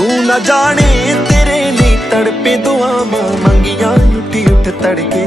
ਤੂੰ ਨਾ ਜਾਣੇ ਤੇਰੇ ਲਈ ਤੜਪੇ ਦੁਆਵਾਂ ਮੰਗੀਆਂ ਉੱਠੀ ਉੱਠ ਤੜਕੇ।